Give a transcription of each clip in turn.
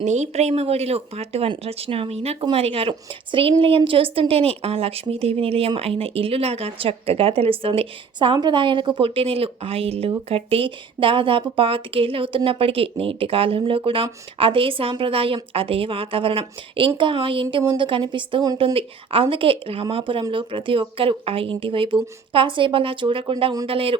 నీ ప్రేమ ఒడిలో పార్ట్ వన్ రచన మీనా కుమారి గారు. శ్రీనిలయం చూస్తుంటేనే ఆ లక్ష్మీదేవి నిలయం అయిన ఇల్లులాగా చక్కగా తెలుస్తుంది. సాంప్రదాయాలకు పుట్టినిల్లు ఆ ఇల్లు కట్టి దాదాపు పాతికేళ్ళు అవుతున్నప్పటికీ నేటి కాలంలో కూడా అదే సాంప్రదాయం అదే వాతావరణం. ఇంకా ఆ ఇంటి ముందు కనిపిస్తూ ఉంటుంది. అందుకే రామాపురంలో ప్రతి ఒక్కరూ ఆ ఇంటి వైపు కాసేపు అలా చూడకుండా ఉండలేరు.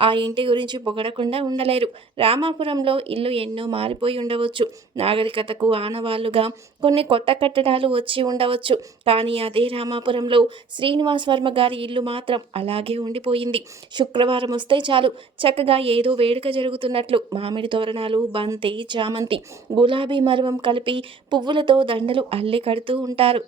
ఆ ఇంటి గురించి పొగడకుండా ఉండలేరు. రామాపురంలో ఇల్లు ఎన్నో మారిపోయి ఉండవచ్చు. నాగరికత నాగరికతకు ఆనవాళ్ళుగా కొన్ని కొత్త కట్టడాలు వచ్చి ఉండవచ్చు. కానీ అదే రామాపురంలో శ్రీనివాస్ వర్మ గారి ఇల్లు మాత్రం అలాగే ఉండిపోయింది. శుక్రవారం వస్తే చాలు. చక్కగా ఏదో వేడుక జరుగుతున్నట్లు. మామిడి తోరణాలు బంతి చామంతి గులాబీ మరువం కలిపి పువ్వులతో దండలు అల్లి కడుతూ ఉంటారు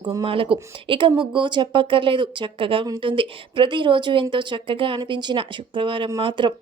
గుమ్మాలకు. ఇక ముగ్గు చెప్పక్కర్లేదు. చక్కగా ఉంటుంది. ప్రతిరోజు ఎంతో చక్కగా అనిపించిన శుక్రవారం మాత్రం.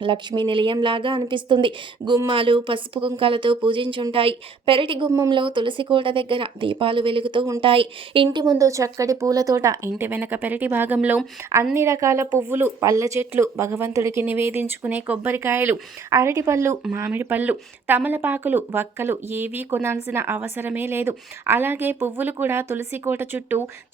లక్ష్మీ నిలయంలాగా అనిపిస్తుంది. గుమ్మాలు పసుపు కుంకాలతో పూజించుంటాయి. పెరటి గుమ్మంలో తులసి కోట దగ్గర దీపాలు వెలుగుతూ ఉంటాయి. ఇంటి ముందు చక్కటి పూల తోట ఇంటి వెనక పెరటి భాగంలో అన్ని రకాల పువ్వులు పళ్ళ చెట్లు భగవంతుడికి నివేదించుకునే కొబ్బరికాయలు అరటిపళ్ళు మామిడి పళ్ళు తమలపాకులు వక్కలు ఏవీ కొనాల్సిన అవసరమే లేదు. అలాగే పువ్వులు కూడా తులసి కోట చుట్టూ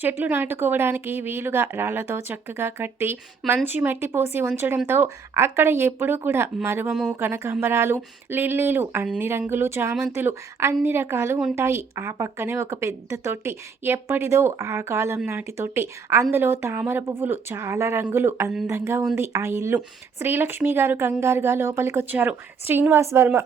చెట్లు నాటుకోవడానికి వీలుగా రాళ్ళతో చక్కగా కట్టి మంచి మట్టి పోసి ఉంచడంతో అక్కడ ఎప్పుడూ కూడా మరువము కనకాంబరాలు లిల్లీలు అన్ని రంగులు చామంతులు అన్ని రకాలు ఉంటాయి. ఆ పక్కనే ఒక పెద్ద తొట్టి ఎప్పటిదో ఆ కాలం నాటి తొట్టి. అందులో తామర పువ్వులు చాలా రంగులు అందంగా ఉంది ఆ ఇల్లు. శ్రీలక్ష్మి గారు కంగారుగా లోపలికొచ్చారు. శ్రీనివాస్ వర్మ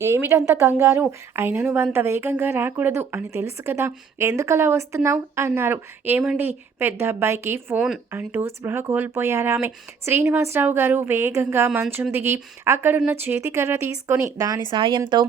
ఏమిటంత కంగారు? అయినా నువ్వు అంత వేగంగా రాకూడదు అని తెలుసు కదా. ఎందుకలా వస్తున్నావు? అన్నారు. ఏమండి? పెద్ద అబ్బాయికి ఫోన్ అంటూ స్పృహ కోల్పోయారామె శ్రీనివాసరావు గారు వేగంగా మంచం దిగి అక్కడున్న చేతికర్ర తీసుకొని దాని సాయంతో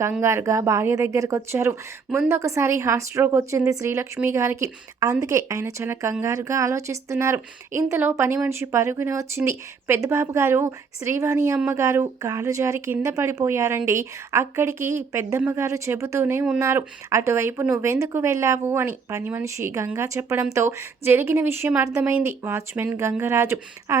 కంగారుగా భార్య దగ్గరకు వచ్చారు ముందొకసారి హార్ట్ స్ట్రోక్ వచ్చింది శ్రీలక్ష్మి గారికి. అందుకే ఆయన చాలా కంగారుగా ఆలోచిస్తున్నారు. ఇంతలో పని మనిషి పరుగున వచ్చింది. పెద్దబాబు గారు శ్రీవాణి అమ్మగారు కాలు జారి కింద పడిపోయారండి. అక్కడికి పెద్దమ్మగారు చెబుతూనే ఉన్నారు. అటువైపు నువ్వెందుకు వెళ్ళావు? అని పని మనిషి గంగా చెప్పడంతో జరిగిన విషయం అర్థమైంది. వాచ్మెన్ గంగరాజు ఆ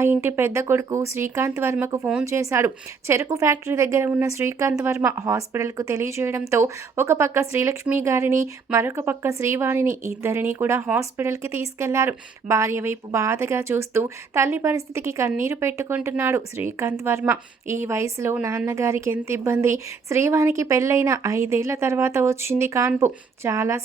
ఇంటి పెద్ద కొడుకు శ్రీకాంత్ వర్మకు ఫోన్ చేశాడు. చెరుకు ఫ్యాక్టరీ దగ్గర ఉన్న శ్రీకాంత్ వర్మ హాస్పిటల్కు తెలియజేయడంతో ఒక పక్క శ్రీలక్ష్మి గారిని మరొక పక్క శ్రీవాణిని ఇద్దరిని కూడా హాస్పిటల్కి తీసుకెళ్ళారు. భార్య వైపు బాధగా చూస్తూ తల్లి పరిస్థితికి కన్నీరు పెట్టుకుంటున్నాడు శ్రీకాంత్ వర్మ. ఈ వయసులో నాన్నగారికి ఎంత ఇబ్బంది? శ్రీవాణికి పెళ్ళైన ఐదేళ్ళ తర్వాత వచ్చింది కాన్పు. చాలా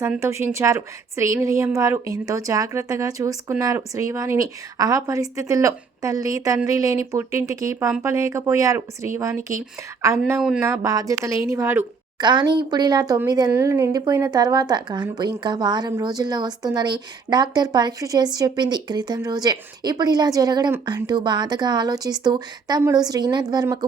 సంతోషించారు. శ్రీనిలయం వారు ఎంతో జాగ్రత్తగా చూసుకున్నారు శ్రీవాణిని. ఆ పరిస్థితుల్లో తల్లి తండ్రి లేని పుట్టింటికి పంపలేకపోయారు. శ్రీవానికి అన్న ఉన్న బాధ్యత లేనివాడు. కానీ ఇప్పుడు ఇలా తొమ్మిదేళ్ళు నిండిపోయిన తర్వాత కాన్పు ఇంకా వారం రోజుల్లో వస్తుందని డాక్టర్ పరీక్ష చేసి చెప్పింది క్రితం రోజే. ఇప్పుడు ఇలా జరగడం అంటూ బాధగా ఆలోచిస్తూ తమ్ముడు శ్రీనాథ్ వర్మకు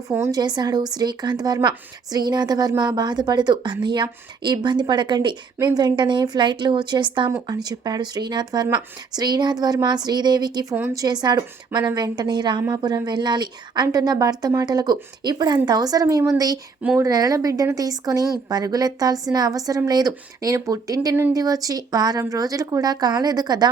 ఫోన్ చేశాడు శ్రీకాంత్ వర్మ. శ్రీనాథ్ వర్మ బాధపడుతూ అన్నయ్య ఇబ్బంది పడకండి మేము వెంటనే ఫ్లైట్లు వచ్చేస్తాము అని చెప్పాడు శ్రీనాథ్ వర్మ. శ్రీనాథ్ వర్మ శ్రీదేవికి ఫోన్ చేశాడు. మనం వెంటనే రామాపురం వెళ్ళాలి అంటున్న భర్త మాటలకు. ఇప్పుడు అంత అవసరం ఏముంది మూడు నెలల బిడ్డను తీసుకొని పరుగులెత్తాల్సిన అవసరం లేదు. నేను పుట్టింటి నుండి వచ్చి వారం రోజులు కూడా కాలేదు కదా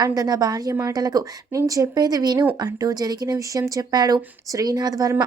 అంటున్న భార్య మాటలకు. నేను చెప్పేది విను అంటూ జరిగిన విషయం చెప్పాడు శ్రీనాథ్ వర్మ.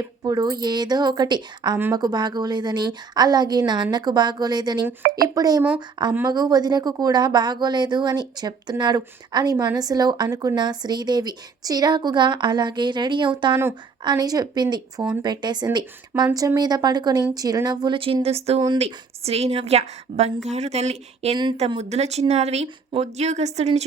ఎప్పుడు ఏదో ఒకటి అమ్మకు బాగోలేదని అలాగే నాన్నకు బాగోలేదని ఇప్పుడేమో అమ్మకు వదినకు కూడా బాగోలేదు అని చెప్తున్నాడు అని మనసులో అనుకున్న శ్రీదేవి చిరాకుగా అలాగే రెడీ అవుతాను అని చెప్పింది. ఫోన్ పెట్టేసింది. మంచం మీద పడుకొని చిరునవ్వులు చిందిస్తూ ఉంది. శ్రీనవ్య బంగారు తల్లి ఎంత ముద్దుల చిన్నారివి. ఉద్యోగస్తుడిని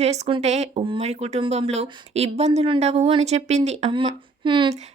చేసుకుంటే ఉమ్మడి కుటుంబంలో ఇబ్బందులుండవు అని చెప్పింది అమ్మ.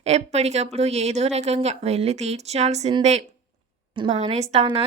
ఎప్పటికప్పుడు ఏదో రకంగా వెళ్ళి తీర్చాల్సిందే. మానేస్తానా?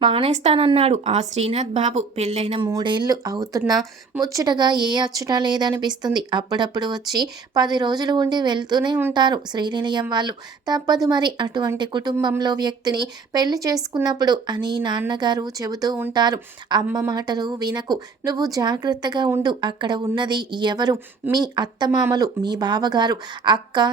మానేస్తానన్నాడు. ఆ శ్రీనాథ్ బాబు పెళ్ళైన మూడేళ్ళు అవుతున్నా ముచ్చటగా ఏ అచ్చట లేదనిపిస్తుంది. అప్పుడప్పుడు వచ్చి పది రోజులు ఉండి వెళ్తూనే ఉంటారు శ్రీనిలయం వాళ్ళు. తప్పదు మరి అటువంటి కుటుంబంలో వ్యక్తిని పెళ్ళి చేసుకున్నప్పుడు అని నాన్నగారు చెబుతూ ఉంటారు. అమ్మ మాటలు వినకు. నువ్వు జాగ్రత్తగా ఉండు. అక్కడ ఉన్నది ఎవరు? మీ అత్తమామలు మీ బావగారు అక్క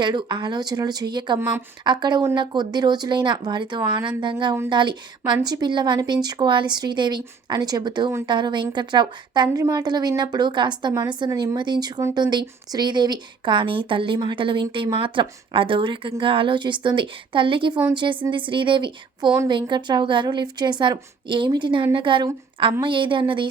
చెడు ఆలోచనలు చెయ్యకమ్మా. అక్కడ ఉన్న కొద్ది రోజులైనా వారితో ఆనందంగా ఉండాలి. మంచి పిల్లవ అనిపించుకోవాలి శ్రీదేవి అని చెబుతూ ఉంటారు వెంకట్రావు. తండ్రి మాటలు విన్నప్పుడు కాస్త మనసును నెమ్మదించుకుంటుంది శ్రీదేవి. కానీ తల్లి మాటలు వింటే మాత్రం అదో రకంగా ఆలోచిస్తుంది. తల్లికి ఫోన్ చేసింది శ్రీదేవి. ఫోన్ వెంకట్రావు గారు లిఫ్ట్ చేశారు. ఏమిటి నాన్నగారు? అమ్మ ఏది అన్నది?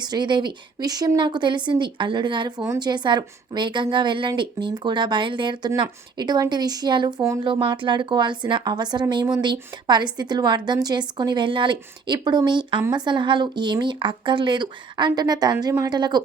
శ్రీదేవి. విషయం నాకు తెలిసింది. అల్లుడు గారు ఫోన్ చేశారు. వేగంగా వెళ్ళండి. మేము కూడా బయలుదేరుతున్నాం. ఇటువంటి విషయాలు ఫోన్లో మాట్లాడుకోవాల్సిన అవసరం ఏముంది పరిస్థితులు అర్థం చేసుకొని వెళ్ళాలి. ఇప్పుడు మీ అమ్మ సలహాలు ఏమీ అక్కర్లేదు. అంటున్న తండ్రి మాటలకు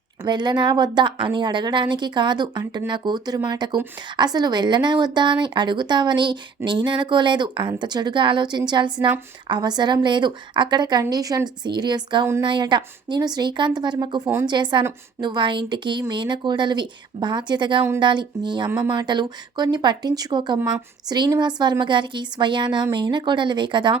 వెళ్ళనా వద్దా అని అడగడానికి కాదు అంటున్న కూతురు మాటకు. అసలు వెళ్ళనా వద్దా అని అడుగుతావని నేను అనుకోలేదు. అంత చెడుగా ఆలోచించాల్సిన అవసరం లేదు. అక్కడ కండిషన్స్ సీరియస్గా ఉన్నాయట. నేను శ్రీకాంత్ వర్మకు ఫోన్ చేశాను. నువ్వు ఆ ఇంటికి మేనకోడలివి. బాధ్యతగా ఉండాలి. మీ అమ్మ మాటలు కొన్ని పట్టించుకోకమ్మా. శ్రీనివాస్ వర్మ గారికి స్వయాన మేనకోడలివే కదా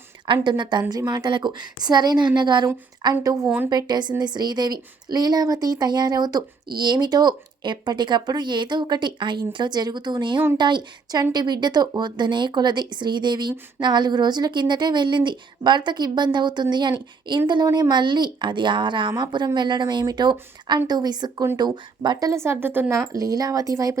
అంటున్న తండ్రి మాటలకు. సరే నాన్నగారు అంటూ ఫోన్ పెట్టేసింది శ్రీదేవి. లీలావతి తయారవుతూ ఏమిటో ఎప్పటికప్పుడు ఏదో ఒకటి ఆ ఇంట్లో జరుగుతూనే ఉంటాయి. చంటి బిడ్డతో వద్దనే కొలది శ్రీదేవి. నాలుగు రోజుల కిందటే వెళ్ళింది. భర్తకి ఇబ్బంది అవుతుంది అని. ఇంతలోనే మళ్ళీ అది ఆ రామాపురం వెళ్ళడం ఏమిటో అంటూ విసుక్కుంటూ బట్టలు సర్దుతున్న లీలావతి వైపు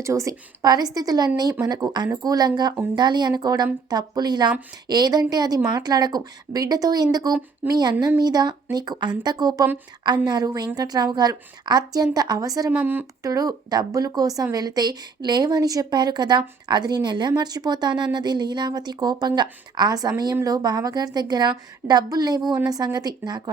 చూసి పరిస్థితులన్నీ మనకు అనుకూలంగా ఉండాలి అనుకోవడం తప్పు లీలా. ఏదంటే అది మాట్లాడకు. బిడ్డతో ఎందుకు? మీ అన్నం మీద నీకు అంత కోపం? అన్నారు వెంకట్రావు గారు. అత్యంత అవసరమంతుడు డబ్బుల కోసం వెళితే లేవని చెప్పారు కదా అది నేను ఎలా మర్చిపోతానన్నది లీలావతి కోపంగా. ఆ సమయంలో బావగారి దగ్గర డబ్బులు లేవు అన్న సంగతి నాకు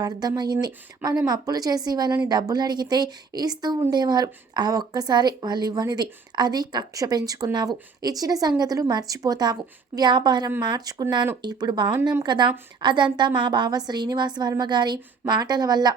అర్థమయ్యింది. మనం అప్పులు చేసి వాళ్ళని డబ్బులు అడిగితే ఇస్తూ ఉండేవారు. ఆ ఒక్కసారి వాళ్ళు ఇవ్వనిది అది కక్ష పెంచుకున్నావు. ఇచ్చిన సంగతులు మర్చిపోతావు. వ్యాపారం మార్చుకున్నాను. ఇప్పుడు బాగున్నాం కదా. అదంతా మా బావ శ్రీనివాస్ వర్మ గారి మాటల వల్ల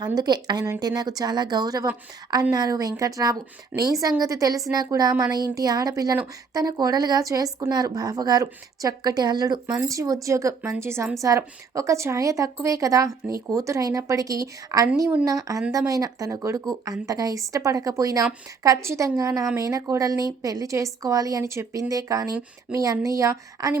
అందుకే ఆయన అంటే నాకు చాలా గౌరవం అన్నారు వెంకట్రావు. నీ సంగతి తెలిసినా కూడా మన ఇంటి ఆడపిల్లను తన కోడలుగా చేసుకున్నారు బావగారు. చక్కటి అల్లుడు మంచి ఉద్యోగం మంచి సంసారం. ఒక ఛాయ తక్కువే కదా. నీ కూతురు అయినప్పటికీ అన్నీ ఉన్న అందమైన తన కొడుకు అంతగా ఇష్టపడకపోయినా ఖచ్చితంగా నా మేనకోడల్ని పెళ్ళి చేసుకోవాలి అని చెప్పిందే కానీ మీ అన్నయ్య అని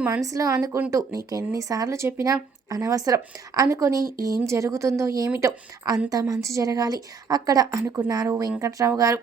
మనసులో అనుకుంటూ నీకెన్నిసార్లు చెప్పినా అనవసరం. అనుకొని ఏం జరుగుతుందో ఏమిటో అంత మంచి జరగాలి. అక్కడ అనుకున్నారు వెంకట్రావు గారు.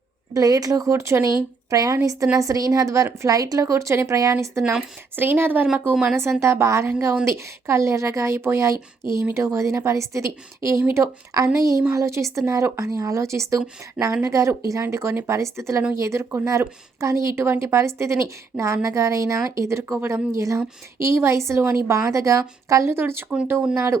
ప్లేట్లో కూర్చొని ప్రయాణిస్తున్న శ్రీనాథ్ వర్ ఫ్లైట్లో కూర్చొని ప్రయాణిస్తున్నాం శ్రీనాథ్ వర్మకు మనసంతా భారంగా ఉంది. కళ్ళెర్రగా అయిపోయాయి. ఏమిటో వదిన పరిస్థితి? ఏమిటో? అన్న ఏం ఆలోచిస్తున్నారో? అని ఆలోచిస్తూ నాన్నగారు ఇలాంటి కొన్ని పరిస్థితులను ఎదుర్కొన్నారు. కానీ ఇటువంటి పరిస్థితిని నాన్నగారైనా ఎదుర్కోవడం ఎలా? ఈ వయసులో అని బాధగా కళ్ళు తుడుచుకుంటూ ఉన్నాడు.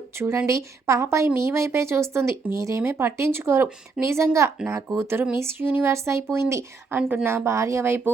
చూడండి పాపాయి మీ వైపే చూస్తుంది. మీరేమే పట్టించుకోరు. నిజంగా నా కూతురు మిస్ యూనివర్స్ అయిపోయింది అంటున్న భార్య వైపు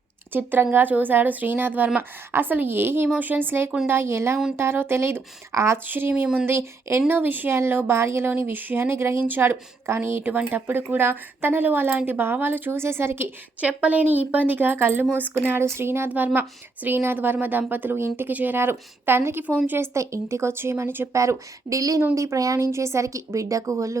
చిత్రంగా చూశాడు శ్రీనాథ్ వర్మ. అసలు ఏ ఎమోషన్స్ లేకుండా ఎలా ఉంటారో తెలియదు ఆశ్చర్యం ఏముంది ఎన్నో విషయాల్లో భార్యలోని విషయాన్ని గ్రహించాడు. కానీ ఇటువంటప్పుడు కూడా తనలో అలాంటి భావాలు చూసేసరికి చెప్పలేని ఇబ్బందిగా కళ్ళు మూసుకున్నాడు శ్రీనాథ్ వర్మ. శ్రీనాథ్ వర్మ దంపతులు ఇంటికి చేరారు. తండ్రికి ఫోన్ చేస్తే ఇంటికి వచ్చేయమని చెప్పారు. ఢిల్లీ నుండి ప్రయాణించేసరికి బిడ్డకు ఒళ్ళు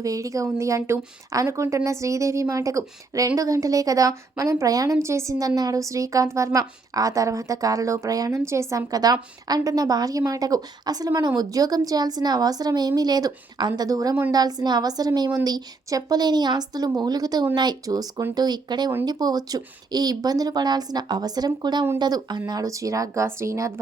వేడిగా ఉంది అంటూ అనుకుంటున్న శ్రీదేవి మాటకు రెండు గంటలే కదా మనం ప్రయాణం చేసిందన్నాడు శ్రీకాంత్ శ్రీకాంత్ వర్మ ఆ తర్వాత కారులో ప్రయాణం చేశాం కదా అంటున్న భార్య మాటకు అసలు మనం ఉద్యోగం చేయాల్సిన అవసరం ఏమీ లేదు. అంత దూరం ఉండాల్సిన అవసరం ఏముంది? చెప్పలేని ఆస్తులు మూలుగుతూ ఉన్నాయి. చూసుకుంటూ ఇక్కడే ఉండిపోవచ్చు. ఈ ఇబ్బందులు పడాల్సిన అవసరం కూడా ఉండదు అన్నాడు చిరాగ్గా శ్రీనాథ్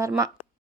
వర్మ.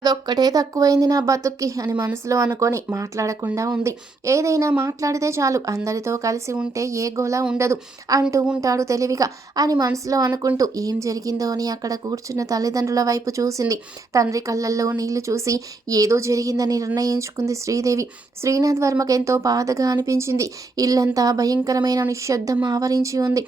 అదొక్కటే తక్కువైంది నా బతుక్కి అని మనసులో అనుకొని మాట్లాడకుండా ఉంది. ఏదైనా మాట్లాడితే చాలు అందరితో కలిసి ఉంటే ఏ గోలా ఉండదు అంటూ ఉంటాడు తెలివిగా అని మనసులో అనుకుంటూ ఏం జరిగిందో అని అక్కడ కూర్చున్న తల్లిదండ్రుల వైపు చూసింది. తండ్రి కళ్ళల్లో నీళ్ళు చూసి ఏదో జరిగిందని నిర్ణయించుకుంది శ్రీదేవి. శ్రీనాథ్ వర్మకు ఎంతో బాధగా అనిపించింది. ఇల్లంతా భయంకరమైన నిశ్శబ్దం ఆవరించి ఉంది.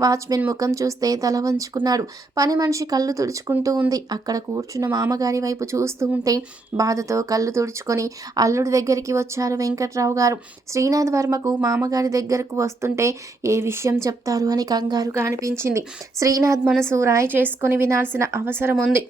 వాచ్మెన్ ముఖం చూస్తే తల వంచుకున్నాడు. పని మనిషి కళ్ళు తుడుచుకుంటూ ఉంది. అక్కడ కూర్చున్న మామగారి వైపు చూస్తూ ఉంటే బాధతో కళ్ళు తుడుచుకొని అల్లుడి దగ్గరికి వచ్చారు వెంకట్రావు గారు. శ్రీనాథ్ వర్మకు మామగారి దగ్గరకు వస్తుంటే ఏ విషయం చెప్తారు అని కంగారుగా అనిపించింది. శ్రీనాథ్ మనసు రాయి చేసుకొని వినాల్సిన అవసరం ఉంది.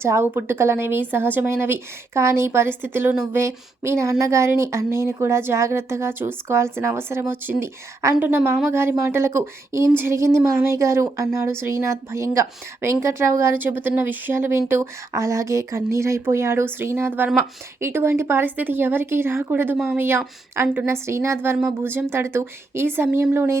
చావు పుట్టుకలనేవి సహజమైనవి. కానీ పరిస్థితులు నువ్వే మీ నాన్నగారిని అన్నయ్యని కూడా జాగ్రత్తగా చూసుకోవాల్సిన అవసరం వచ్చింది. అంటున్న మామగారి మాటలకు ఏం జరిగింది మామయ్య గారు? అన్నాడు శ్రీనాథ్ భయంగా. వెంకట్రావు గారు చెబుతున్న విషయాలు వింటూ అలాగే కన్నీరైపోయాడు శ్రీనాథ్ వర్మ. ఇటువంటి పరిస్థితి ఎవరికీ రాకూడదు మామయ్య అంటున్న శ్రీనాథ్ వర్మ భుజం తడుతూ. ఈ సమయంలోనే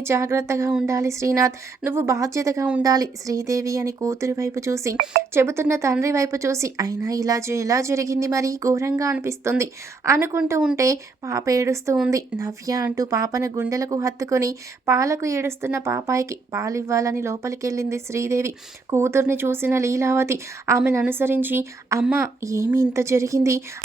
జాగ్రత్తగా ఉండాలి శ్రీనాథ్. నువ్వు బాధ్యతగా ఉండాలి శ్రీదేవి అని కూతురి వైపు చూసి చెబుతున్న తండ్రి వైపు వైపు చూసి అయినా ఇలా ఎలా జరిగింది మరి ఘోరంగా అనిపిస్తుంది. అనుకుంటూ ఉంటే పాప ఏడుస్తూ ఉంది. నవ్య అంటూ పాపను గుండెలకు హత్తుకొని పాలకు ఏడుస్తున్న పాపాయికి పాలివ్వాలని లోపలికెళ్ళింది శ్రీదేవి. కూతుర్ని చూసిన లీలావతి ఆమెను అనుసరించి అమ్మ ఏమి ఇంత జరిగింది?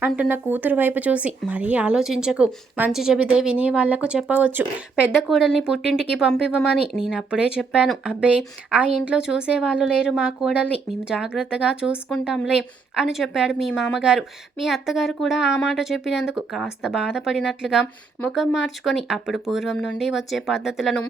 అంటున్న కూతురు వైపు చూసి మరీ ఆలోచించకు. మంచి చెబితే వినే వాళ్ళకు చెప్పవచ్చు. పెద్ద కోడల్ని పుట్టింటికి పంపివ్వమని నేను అప్పుడే చెప్పాను. అబ్బే ఆ ఇంట్లో చూసేవాళ్ళు లేరు మా కోడల్ని. మేము జాగ్రత్తగా చూసుకుంటాం. చూసుకుంటాంలే అని చెప్పాడు మీ మామగారు. మీ అత్తగారు కూడా ఆ మాట చెప్పినందుకు కాస్త బాధపడినట్లుగా ముఖం మార్చుకొని అప్పుడు పూర్వం నుండి వచ్చే పద్ధతులను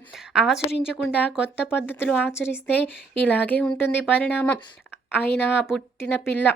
ఆచరించకుండా కొత్త పద్ధతులు ఆచరిస్తే ఇలాగే ఉంటుంది పరిణామం. ఆయన పుట్టిన పిల్ల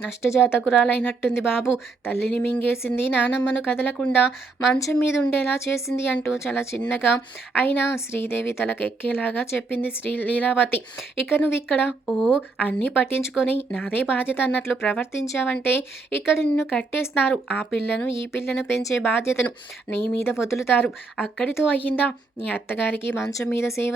నష్టజాతకురాలైనట్టుంది బాబు. తల్లిని మింగేసింది నానమ్మను కదలకుండా మంచం మీద ఉండేలా చేసింది అంటూ చాలా చిన్నగా అయినా శ్రీదేవి తలకెక్కేలాగా చెప్పింది శ్రీ లీలావతి. ఇక నువ్వు ఇక్కడ ఓ అన్నీ పట్టించుకొని నాదే బాధ్యత అన్నట్లు ప్రవర్తించావంటే ఇక్కడ నిన్ను కట్టేస్తారు. ఆ పిల్లను ఈ పిల్లను పెంచే బాధ్యతను నీ మీద వదులుతారు. అక్కడితో అయ్యిందా? నీ అత్తగారికి మంచం మీద సేవ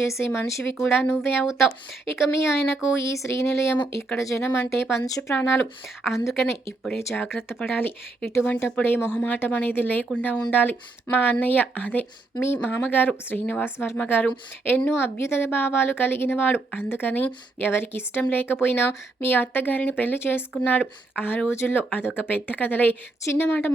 చేసే మనిషివి కూడా నువ్వే అవుతావు. ఇక మీ ఆయనకు ఈ శ్రీనిలయము ఇక్కడ జనం అంటే పంచు ప్రాణాలు అందుకనే ఇప్పుడే జాగ్రత్త పడాలి. ఇటువంటప్పుడే మొహమాటం అనేది లేకుండా ఉండాలి. మా అన్నయ్య అదే మీ మామగారు శ్రీనివాస్ వర్మ గారు ఎన్నో అభ్యుదయ భావాలు కలిగిన వాడు. అందుకని ఎవరికి ఇష్టం లేకపోయినా మీ అత్తగారిని పెళ్ళి చేసుకున్నాడు. ఆ రోజుల్లో అదొక పెద్ద కథలే. చిన్న మాట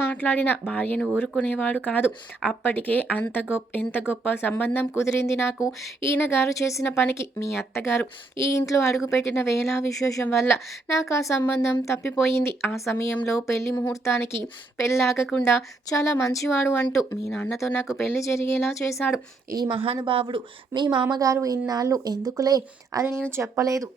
మాట్లాడిన భార్యను ఊరుకునేవాడు కాదు. అప్పటికే అంత గొప్ప ఎంత గొప్ప సంబంధం కుదిరింది నాకు. ఈయన గారు చేసిన పనికి మీ అత్తగారు ఈ ఇంట్లో అడుగుపెట్టిన వేళా విశేషం వల్ల నాకు ఆ సంబంధం తప్పిపోయింది. ఆ సమయంలో పెళ్ళి ముహూర్తానికి పెళ్ళాగకుండా చాలా మంచివాడు అంటూ మీ నాన్నతో నాకు పెళ్ళి జరిగేలా చేశాడు. ఈ మహానుభావుడు మీ మామగారు ఇన్నాళ్ళు ఎందుకులే అని నేను చెప్పలేదు.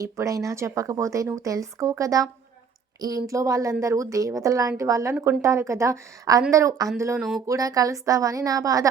ఇప్పుడైనా చెప్పకపోతే నువ్వు తెలుసుకో కదా. ఈ ఇంట్లో వాళ్ళందరూ దేవత లాంటి వాళ్ళు అనుకుంటారు కదా! అందరూ అందులో నువ్వు కూడా కలుస్తావని నా బాధ.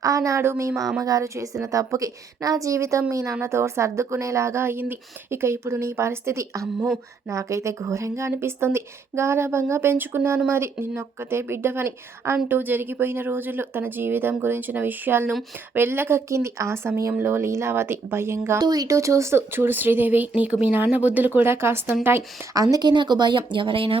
ఆనాడు మీ మామగారు చేసిన తప్పుకి నా జీవితం మీ నాన్నతో సర్దుకునేలాగా అయింది. ఇక ఇప్పుడు నీ పరిస్థితి అమ్మో! నాకైతే ఘోరంగా అనిపిస్తుంది. గారాభంగా పెంచుకున్నాను మరి నిన్నొక్కతే బిడ్డవని అంటూ జరిగిపోయిన రోజుల్లో తన జీవితం గురించిన విషయాలను వెళ్ళకక్కింది. ఆ సమయంలో లీలావతి భయంగా అటు ఇటు చూస్తూ చూడు శ్రీదేవి నీకు మీ నాన్న బుద్ధులు కూడా కాస్తుంటాయి. అందుకే నాకు భయం. ఎవరైనా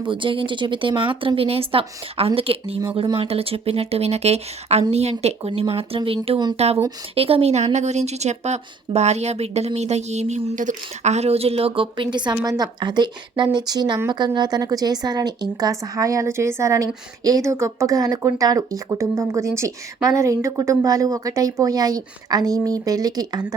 బుజ్జగించి చెబితే మాత్రం వినేస్తావు అందుకే నీ మొగుడు మాటలు చెప్పినట్టు వినకే. అన్నీ అంటే కొన్ని మాత్రం వింటూ ఉంటావు. ఇక మీ నాన్న గురించి చెప్ప. భార్య బిడ్డల మీద ఏమీ ఉండదు. ఆ రోజుల్లో గొప్పింటి సంబంధం. అదే నన్నిచ్చి నమ్మకంగా తనకు చేశారని ఇంకా సహాయాలు చేశారని ఏదో గొప్పగా అనుకుంటాడు ఈ కుటుంబం గురించి. మన రెండు కుటుంబాలు ఒకటైపోయాయి. అని మీ పెళ్ళికి అంత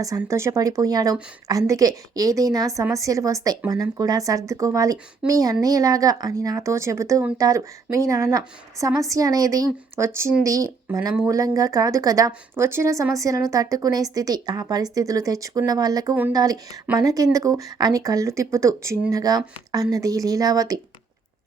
సంతోషపడిపోయాడు. అందుకే ఏదైనా సమస్యలు వస్తే మనం కూడా సర్దుకోవాలి. మీ అన్నయ్యలా ఇలాగా అని నాతో చెబుతూ ఉంటారు. మీ నాన్న సమస్య అనేది వచ్చింది మన మూలంగా కాదు కదా. వచ్చిన సమస్యలను తట్టుకునే స్థితి ఆ పరిస్థితులు తెచ్చుకున్న వాళ్ళకు ఉండాలి. మనకెందుకు? అని కళ్ళు తిప్పుతూ చిన్నగా అన్నది లీలావతి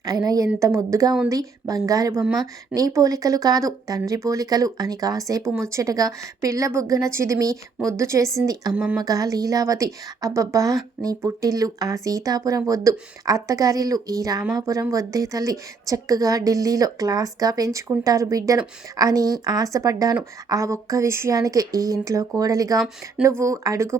అయినా ఎంత ముద్దుగా ఉంది. బంగారు బొమ్మ నీ పోలికలు కాదు తండ్రి పోలికలు అని కాసేపు ముచ్చటగా పిల్ల బుగ్గన చిదిమి ముద్దు చేసింది అమ్మమ్మగా లీలావతి. అబ్బబ్బా నీ పుట్టిల్లు ఆ సీతాపురం వద్దు. అత్తగారిల్లు ఈ రామాపురం వద్దే తల్లి. చక్కగా ఢిల్లీలో క్లాస్గా పెంచుకుంటారు బిడ్డను అని ఆశపడ్డాను. ఆ ఒక్క విషయానికి ఈ ఇంట్లో కోడలిగా నువ్వు అడుగు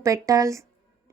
పెట్టాల్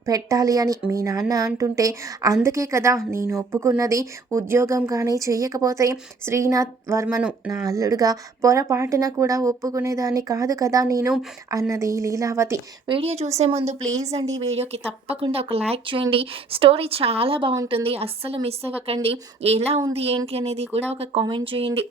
పెట్టాలి అని మీ నాన్న అంటుంటే అందుకే కదా నేను ఒప్పుకున్నది. ఉద్యోగం కానీ చేయకపోతే శ్రీనాథ్ వర్మను నా అల్లుడుగా పొరపాటున కూడా ఒప్పుకునేదాన్ని కాదు కదా నేను అన్నది లీలావతి. వీడియో చూసే ముందు ప్లీజ్ అండి వీడియోకి తప్పకుండా ఒక లైక్ చేయండి. స్టోరీ చాలా బాగుంటుంది. అస్సలు మిస్ అవ్వకండి. ఎలా ఉంది ఏంటి అనేది కూడా ఒక కామెంట్ చేయండి.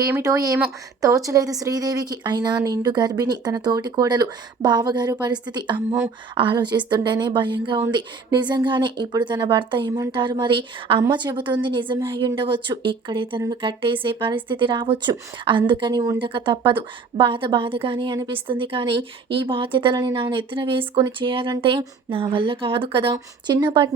ఏమిటో ఏమో తోచలేదు శ్రీదేవికి. అయినా నిండు గర్భిణి తన తోటి కోడలు. బావగారు పరిస్థితి అమ్మో! ఆలోచిస్తుంటేనే భయంగా ఉంది. నిజంగానే ఇప్పుడు తన భర్త ఏమంటారు మరి? అమ్మ చెబుతుంది నిజమే అయి ఉండవచ్చు. ఇక్కడే తనను కట్టేసే పరిస్థితి రావచ్చు. అందుకని ఉండక తప్పదు. బాధ బాధగానే అనిపిస్తుంది కానీ ఈ బాధ్యతలని నా నెత్తిన వేసుకొని చేయాలంటే నా వల్ల కాదు కదా? చిన్నప్పటి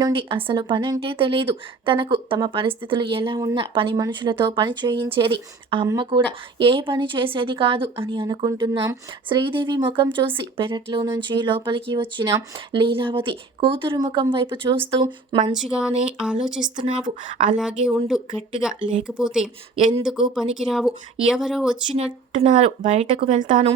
నుండి అసలు పని అంటే తెలియదు తనకు తమ పరిస్థితులు ఎలా ఉన్నా పని మనుషులతో పని చేయించేది. అమ్మ కూడా ఏ పని చేసేది కాదు అని అనుకుంటున్నాం. శ్రీదేవి ముఖం చూసి పెరట్లో నుంచి లోపలికి వచ్చిన లీలావతి కూతురు ముఖం వైపు చూస్తూ మంచిగానే ఆలోచిస్తున్నావు. అలాగే ఉండు గట్టిగా లేకపోతే ఎందుకు పనికిరావు? ఎవరో వచ్చినట్టున్నారు బయటకు వెళ్తాను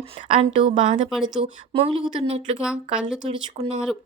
అంటూ బాధపడుతూ మూలుగుతున్నట్లుగా కళ్ళు తుడుచుకున్నారు.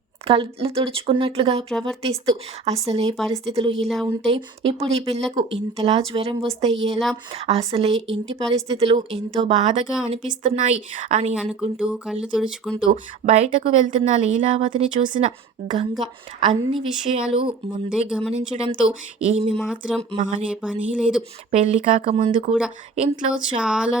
కళ్ళు తుడుచుకున్నట్లుగా ప్రవర్తిస్తూ అసలే పరిస్థితులు ఇలా ఉంటే ఇప్పుడు ఈ పిల్లకు ఇంతలా జ్వరం వస్తే ఎలా? అసలే ఇంటి పరిస్థితులు ఎంతో బాధగా అనిపిస్తున్నాయి అని అనుకుంటూ కళ్ళు తుడుచుకుంటూ బయటకు వెళ్తున్న లీలావతిని చూసిన గంగ అన్ని విషయాలు ముందే గమనించడంతో ఈమె మాత్రం మారే పనే లేదు. పెళ్ళి కాకముందు కూడా ఇంట్లో చాలా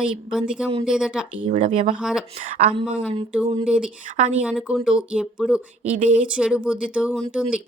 ఇబ్బందిగా ఉండేదట ఈవిడ వ్యవహారం. అమ్మ అంటూ ఉండేది అని అనుకుంటూ ఎప్పుడు ఇదే చెడు బుద్ధితో ఉంటుంది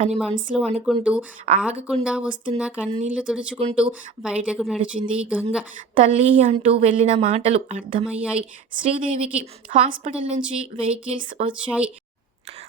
అని మనసులో అనుకుంటూ ఆగకుండా వస్తున్న కన్నీళ్ళు తుడుచుకుంటూ బయటకు నడిచింది గంగ. తల్లి అంటూ వెళ్ళిన మాటలు అర్థమయ్యాయి. శ్రీదేవికి హాస్పిటల్ నుంచి వెహికల్స్ వచ్చాయి.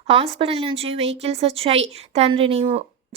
హాస్పిటల్ నుంచి వెహికల్స్ వచ్చాయి. తండ్రిని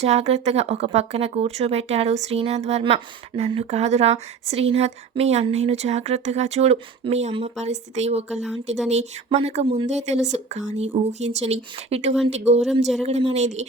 జాగ్రత్తగా ఒక పక్కన కూర్చోబెట్టాడు శ్రీనాథ్ వర్మ. నన్ను కాదురా శ్రీనాథ్ మీ అన్నయ్యను జాగ్రత్తగా చూడు. మీ అమ్మ పరిస్థితి ఒకలాంటిదని మనకు ముందే తెలుసు. కానీ ఊహించని ఇటువంటి ఘోరం జరగడం అనేది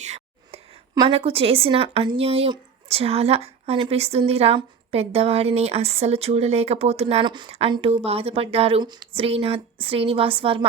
మనకు చేసిన అన్యాయం. చాలా అనిపిస్తుంది రామ్ పెద్దవాడిని అస్సలు చూడలేకపోతున్నాను అంటూ బాధపడ్డారు శ్రీనాథ్ శ్రీనివాస్ వర్మ.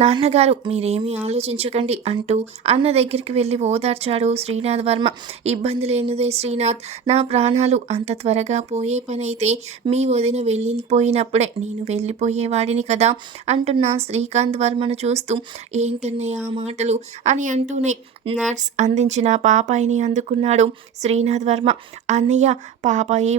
నాన్నగారు మీరేమీ ఆలోచించకండి అంటూ అన్న దగ్గరికి వెళ్ళి ఓదార్చాడు శ్రీనాథ్ వర్మ. ఇబ్బంది లేనిదే శ్రీనాథ్ నా ప్రాణాలు అంత త్వరగా పోయే పని అయితే మీ వదిన వెళ్ళిపోయినప్పుడే నేను వెళ్ళిపోయేవాడిని కదా అంటున్న శ్రీకాంత్ వర్మను చూస్తూ. ఏంటన్నయ్య ఆ మాటలు? అని అంటూనే నర్స్ అందించిన పాపాయిని అందుకున్నాడు శ్రీనాథ్ వర్మ. అన్నయ్య పాపాయి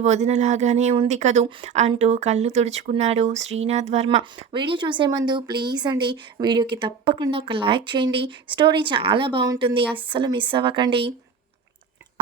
వదినలాగానే ఉంది కదూ అంటూ కళ్ళు తుడుచుకున్నాడు శ్రీనాథ్ వర్మ. వీడియో చూసే ముందు ప్లీజ్ అండి వీడియోకి తప్పకుండా ఒక లైక్ చేయండి. స్టోరీ చాలా బాగుంటుంది. అస్సలు మిస్ అవ్వకండి.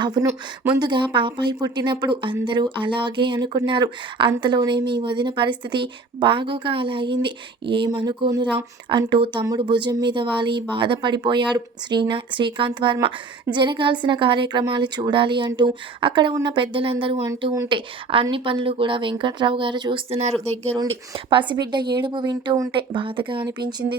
అవును. ముందుగా పాపాయి పుట్టినప్పుడు అందరూ అలాగే అనుకున్నారు. అంతలోనే మీ వదిన పరిస్థితి బాగోగా అలా అయింది. ఏమనుకోనురా అంటూ తమ్ముడు భుజం మీద వాలి బాధపడిపోయాడు. శ్రీనా శ్రీకాంత్ వర్మ జరగాల్సిన కార్యక్రమాలు చూడాలి అంటూ అక్కడ ఉన్న పెద్దలందరూ అంటూ ఉంటే అన్ని పనులు కూడా వెంకట్రావు గారు చూస్తున్నారు దగ్గరుండి. పసిబిడ్డ ఏడుపు వింటూ ఉంటే బాధగా అనిపించింది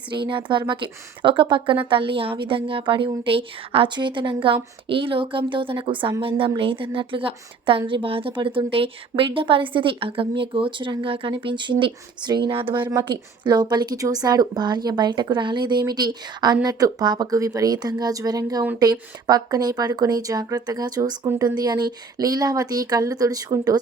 శ్రీనాథ్ వర్మకి. ఒక పక్కన తల్లి ఆ విధంగా పడి ఉంటే అచేతనంగా ఈ లోకంతో తనకు తనకు సంబంధం లేదన్నట్లుగా తండ్రి బాధపడుతుంటే బిడ్డ పరిస్థితి అగమ్య గోచరంగా కనిపించింది. శ్రీనాథ్ వర్మకి లోపలికి చూశాడు. భార్య బయటకు రాలేదేమిటి అన్నట్లు పాపకు విపరీతంగా జ్వరంగా ఉంటే పక్కనే పడుకొని జాగ్రత్తగా చూసుకుంటుంది అని లీలావతి కళ్ళు తుడుచుకుంటూ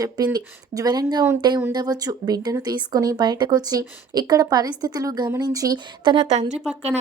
చెప్పింది. జ్వరంగా ఉంటే ఉండవచ్చు. బిడ్డను తీసుకొని బయటకొచ్చి ఇక్కడ పరిస్థితులు గమనించి తన తండ్రి పక్కన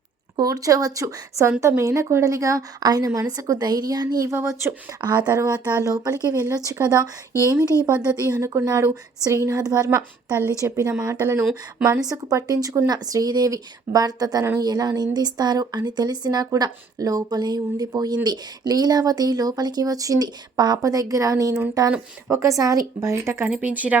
కూర్చోవచ్చు. సొంత మేనకోడలిగా ఆయన మనసుకు ధైర్యాన్ని ఇవ్వవచ్చు. ఆ తర్వాత లోపలికి వెళ్ళొచ్చు కదా. ఏమిటి ఈ పద్ధతి అనుకున్నాడు శ్రీనాథ్ వర్మ. తల్లి చెప్పిన మాటలను మనసుకు పట్టించుకున్న శ్రీదేవి భర్త తనను ఎలా నిందిస్తారో అని తెలిసినా కూడా లోపలే ఉండిపోయింది. లీలావతి లోపలికి వచ్చింది. పాప దగ్గర నేనుంటాను. ఒకసారి బయట కనిపించిరా.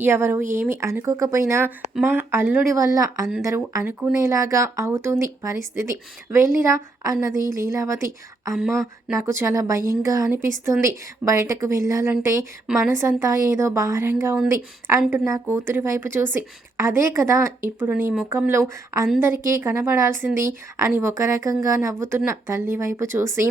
ఎవరు ఏమి అనుకోకపోయినా మా అల్లుడి వల్ల అందరూ అనుకునేలాగా అవుతుంది పరిస్థితి. వెళ్ళింది వెళ్ళిరా అన్నది లీలావతి. అమ్మ నాకు చాలా భయంగా అనిపిస్తుంది. బయటకు వెళ్ళాలంటే మనసంతా ఏదో భారంగా ఉంది అంటున్న కూతురి వైపు చూసి. అదే కదా ఇప్పుడు నీ ముఖంలో అందరికీ కనబడాల్సింది అని ఒక రకంగా నవ్వుతున్న తల్లి వైపు చూసి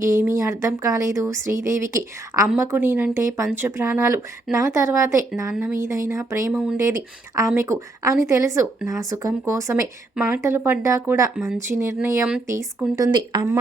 ఏమీ అర్థం కాలేదు శ్రీదేవికి. అమ్మకు నేనంటే పంచప్రాణాలు. నా తర్వాతే నాన్న మీదైనా ప్రేమ ఉండేది ఆమెకు అని తెలుసు నా సుఖం కోసమే. మాటలు పడ్డా కూడా మంచి నిర్ణయం తీసుకుంటుంది అమ్మ.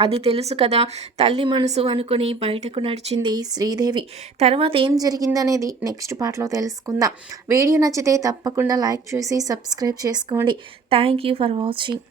అది తెలుసు కదా. తల్లి మనసు అనుకుని బయటకు నడిచింది శ్రీదేవి. తర్వాత ఏం జరిగిందనేది నెక్స్ట్ పార్ట్లో తెలుసుకుందాం. వీడియో నచ్చితే తప్పకుండా లైక్ చేసి సబ్స్క్రైబ్ చేసుకోండి. Thank you for watching.